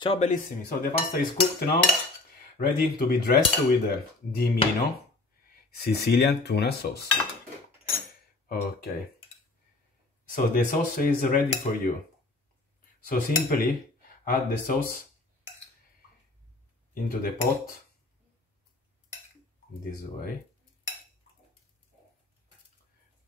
Ciao bellissimi, so the pasta is cooked now, ready to be dressed with eh, the Dimino Sicilian tuna sauce. Okay, so the sauce is ready for you. So simply add the sauce into the pot this way.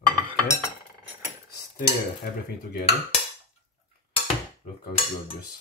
Okay, stir everything together. Look how gorgeous.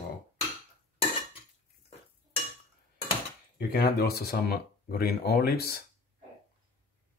Wow. You can add also some green olives,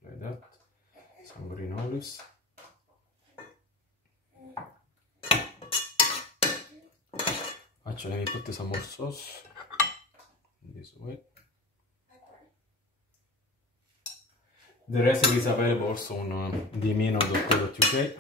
like that. Some green olives. Actually, let me put some more sauce this way. The recipe is available also on uh, dimino.co.uk.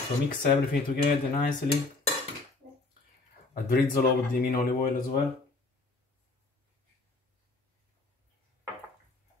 So mix everything together nicely. A drizzle of Dimino olive oil as well.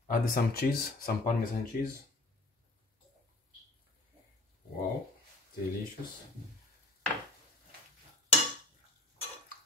Add some cheese, some parmesan cheese. Wow, delicious.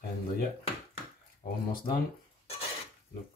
And uh, yeah, almost done. Look,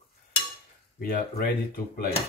we are ready to plate.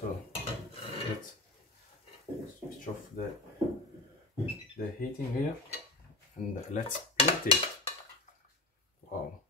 So let's switch off the the heating here and let's plate it. Wow,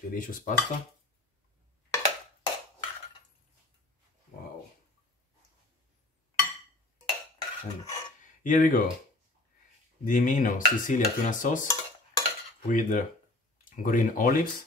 delicious pasta. Wow. And here we go. Dimino Sicilia tuna sauce with green olives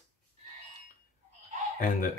and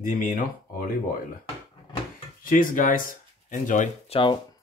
Dimino olive oil. Cheers guys, enjoy, ciao!